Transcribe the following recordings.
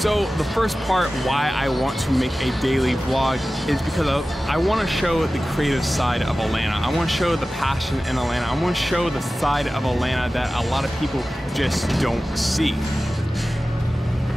So the first part why I want to make a daily vlog is because I, I want to show the creative side of Atlanta. I want to show the passion in Atlanta. I want to show the side of Atlanta that a lot of people just don't see.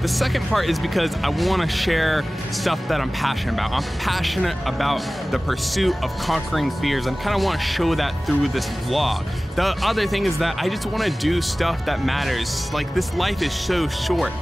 The second part is because I want to share stuff that I'm passionate about. I'm passionate about the pursuit of conquering fears and kind of want to show that through this vlog. The other thing is that I just want to do stuff that matters. Like this life is so short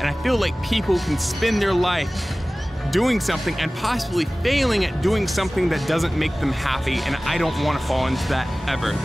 and I feel like people can spend their life doing something and possibly failing at doing something that doesn't make them happy and I don't want to fall into that ever.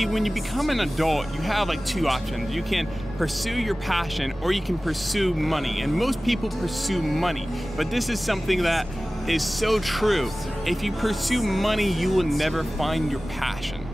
See, when you become an adult, you have like two options. You can pursue your passion or you can pursue money. And most people pursue money, but this is something that is so true. If you pursue money, you will never find your passion.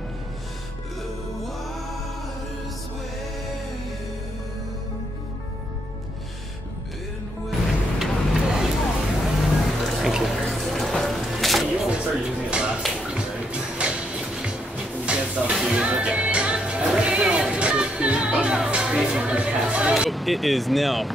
Thank you. You using it last it. Is now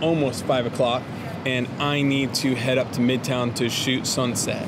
almost five o'clock and I need to head up to Midtown to shoot sunset.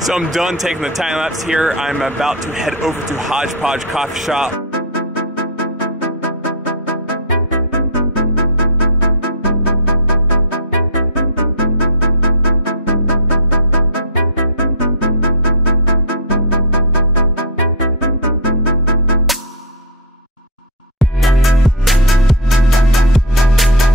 So I'm done taking the time lapse here. I'm about to head over to Hodgepodge Coffee Shop.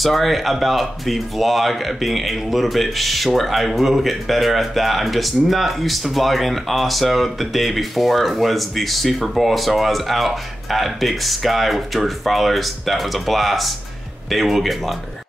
Sorry about the vlog being a little bit short. I will get better at that. I'm just not used to vlogging. Also, the day before was the Super Bowl, so I was out at Big Sky with Georgia Fowlers. That was a blast. They will get longer.